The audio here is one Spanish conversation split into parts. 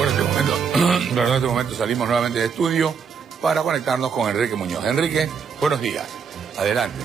Bueno, en este momento, en este momento salimos nuevamente de estudio para conectarnos con Enrique Muñoz. Enrique, buenos días. Adelante.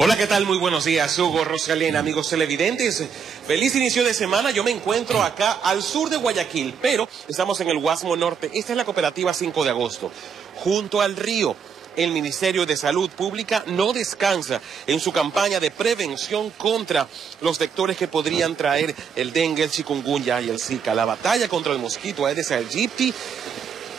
Hola, ¿qué tal? Muy buenos días, Hugo, Rosalena, amigos televidentes. Feliz inicio de semana. Yo me encuentro acá al sur de Guayaquil, pero estamos en el Guasmo Norte. Esta es la cooperativa 5 de agosto, junto al río. El Ministerio de Salud Pública no descansa en su campaña de prevención contra los vectores que podrían traer el dengue, el chikungunya y el zika. La batalla contra el mosquito Aedes aegypti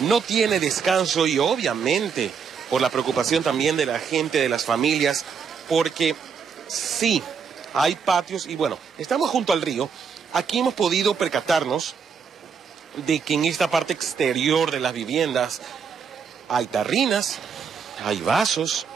no tiene descanso y obviamente por la preocupación también de la gente, de las familias, porque sí, hay patios y bueno, estamos junto al río. Aquí hemos podido percatarnos de que en esta parte exterior de las viviendas hay tarrinas, hay vasos,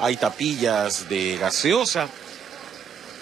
hay tapillas de gaseosa,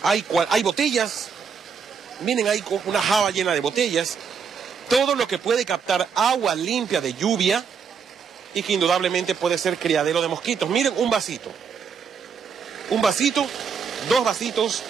hay, botellas, miren, hay una java llena de botellas, todo lo que puede captar agua limpia de lluvia y que indudablemente puede ser criadero de mosquitos. Miren un vasito, un vasito, dos vasitos,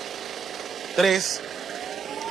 tres,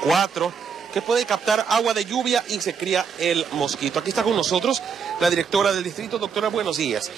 cuatro, que puede captar agua de lluvia y se cría el mosquito. Aquí está con nosotros la directora del distrito, doctora, buenos días.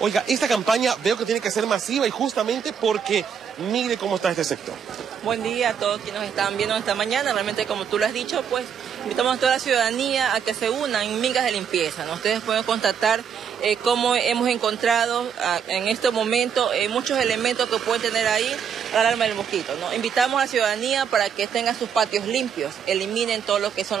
Oiga, esta campaña veo que tiene que ser masiva y justamente porque mire cómo está este sector. Buen día a todos quienes nos están viendo esta mañana. Realmente, como tú lo has dicho, pues invitamos a toda la ciudadanía a que se unan en migas de limpieza. ¿no? Ustedes pueden constatar eh, cómo hemos encontrado ah, en este momento eh, muchos elementos que pueden tener ahí alarma del mosquito. ¿no? Invitamos a la ciudadanía para que tengan sus patios limpios, eliminen todo lo que son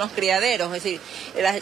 los criaderos, es decir,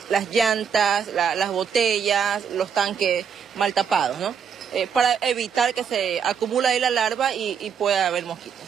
las, llantas, las botellas, los tanques mal tapados, ¿no? Eh, para evitar que se acumule ahí la larva y, pueda haber mosquitos.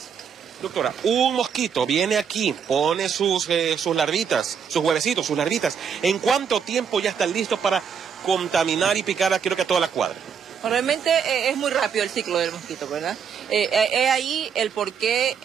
Doctora, un mosquito viene aquí, pone sus, eh, sus larvitas, sus huevecitos, sus larvitas. ¿En cuánto tiempo ya están listos para contaminar y picar creo que a toda la cuadra? Realmente eh, es muy rápido el ciclo del mosquito, ¿verdad? es ahí el porqué,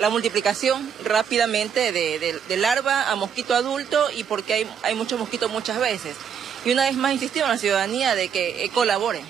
la multiplicación rápidamente de, larva a mosquito adulto y porque hay, hay muchos mosquitos muchas veces. Y una vez más insistimos a la ciudadanía de que colaboren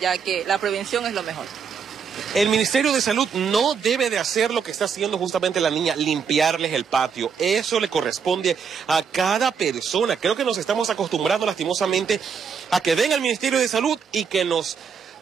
ya que la prevención es lo mejor. El Ministerio de Salud no debe de hacer lo que está haciendo justamente la niña, limpiarles el patio. Eso le corresponde a cada persona. Creo que nos estamos acostumbrando lastimosamente a que venga el Ministerio de Salud y que nos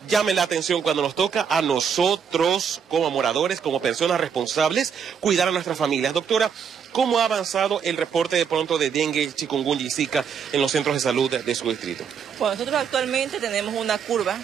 llame la atención cuando nos toca a nosotros como moradores, como personas responsables, cuidar a nuestras familias. Doctora, ¿cómo ha avanzado el reporte de pronto de dengue, chikungunya y zika en los centros de salud de, su distrito? Bueno, nosotros actualmente tenemos una curva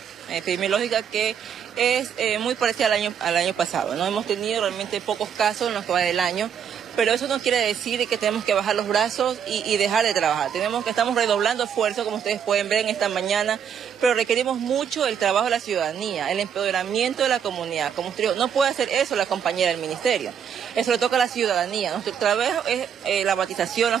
epidemiológica que es eh, muy parecida al año, al año pasado. No hemos tenido realmente pocos casos en lo que va del año pero eso no quiere decir que tenemos que bajar los brazos y, dejar de trabajar. Tenemos que estamos redoblando esfuerzos, como ustedes pueden ver en esta mañana, pero requerimos mucho el trabajo de la ciudadanía, el empoderamiento de la comunidad. Como usted no puede hacer eso la compañera del ministerio. Eso le toca a la ciudadanía. Nuestro trabajo es eh, la batización, la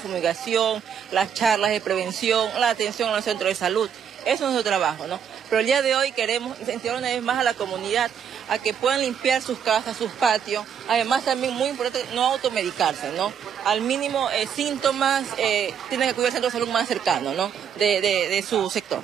fumigación, las charlas de prevención, la atención a los centros de salud. Eso es nuestro trabajo, ¿no? Pero el día de hoy queremos incentivar una vez más a la comunidad a que puedan limpiar sus casas, sus patios. Además, también muy importante no automedicarse, ¿no? Al mínimo eh, síntomas, eh, tienen que acudir al centro de salud más cercano, ¿no? de su sector.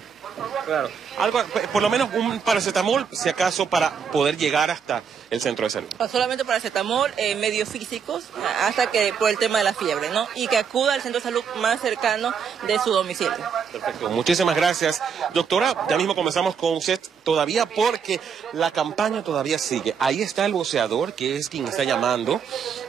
Claro. Algo, por lo menos un paracetamol, si acaso, para poder llegar hasta el centro de salud. Solamente paracetamol, eh, medios físicos, hasta que por el tema de la fiebre, ¿no? Y que acuda al centro de salud más cercano de su domicilio. Perfecto. Muchísimas gracias. Doctora, ya mismo comenzamos con usted todavía porque la campaña todavía sigue. Ahí está el voceador, que es quien está llamando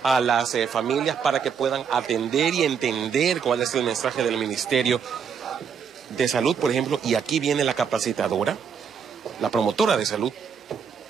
a las eh, familias para que puedan atender y entender cuál es el mensaje del ministerio de salud, por ejemplo, y aquí viene la capacitadora, la promotora de salud,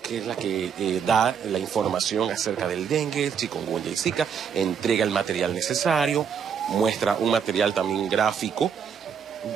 que es la que eh, da la información acerca del dengue, chikungunya y zika, entrega el material necesario, muestra un material también gráfico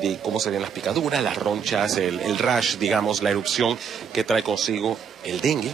de cómo serían las picaduras, las ronchas, el, el rash, digamos, la erupción que trae consigo el dengue.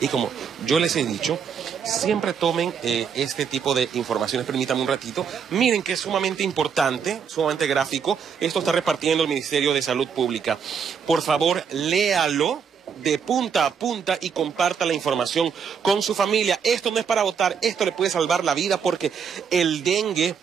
Y como yo les he dicho, siempre tomen eh, este tipo de informaciones. Permítanme un ratito. Miren que es sumamente importante, sumamente gráfico. Esto está repartiendo el Ministerio de Salud Pública. Por favor, léalo de punta a punta y comparta la información con su familia. Esto no es para votar, esto le puede salvar la vida porque el dengue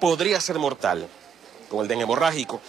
podría ser mortal, como el dengue hemorrágico.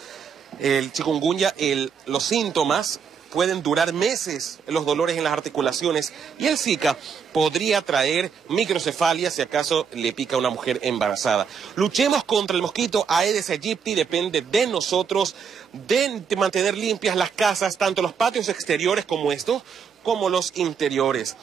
El chikungunya, el, los síntomas pueden durar meses los dolores en las articulaciones y el Zika podría traer microcefalia si acaso le pica a una mujer embarazada. Luchemos contra el mosquito Aedes aegypti, depende de nosotros, de mantener limpias las casas, tanto los patios exteriores como estos, como los interiores.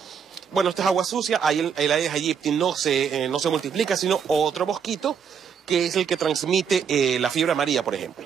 Bueno, esta es agua sucia, ahí el, Aedes aegypti no se, eh, no se multiplica, sino otro mosquito que es el que transmite eh, la fiebre amarilla, por ejemplo.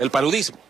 El paludismo.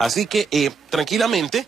Así que eh, tranquilamente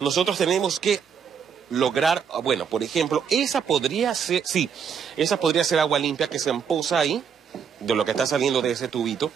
nosotros tenemos que lograr, bueno, por ejemplo, esa podría ser, sí, esa podría ser agua limpia que se emposa ahí, de lo que está saliendo de ese tubito.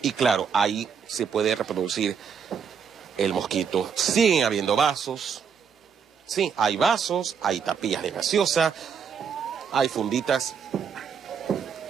Y claro, ahí se puede reproducir el mosquito. Siguen habiendo vasos, sí, hay vasos, hay tapillas de gaseosa, hay funditas,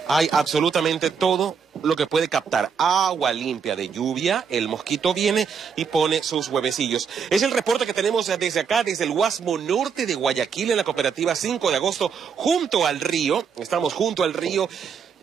hay absolutamente todo lo que puede captar agua limpia de lluvia, el mosquito viene y pone sus huevecillos. Es el reporte que tenemos desde acá, desde el Guasmo Norte de Guayaquil, en la cooperativa 5 de agosto, junto al río. Estamos junto al río.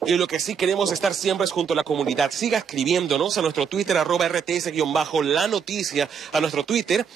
Y lo que sí queremos estar siempre es junto a la comunidad. Siga escribiéndonos a nuestro Twitter, arroba RTS-la noticia, a nuestro Twitter.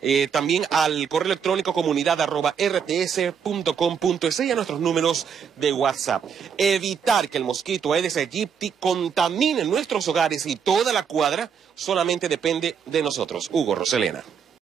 Eh, también al correo electrónico comunidad arroba y a nuestros números de WhatsApp. Evitar que el mosquito Aedes aegypti contamine nuestros hogares y toda la cuadra solamente depende de nosotros. Hugo Roselena.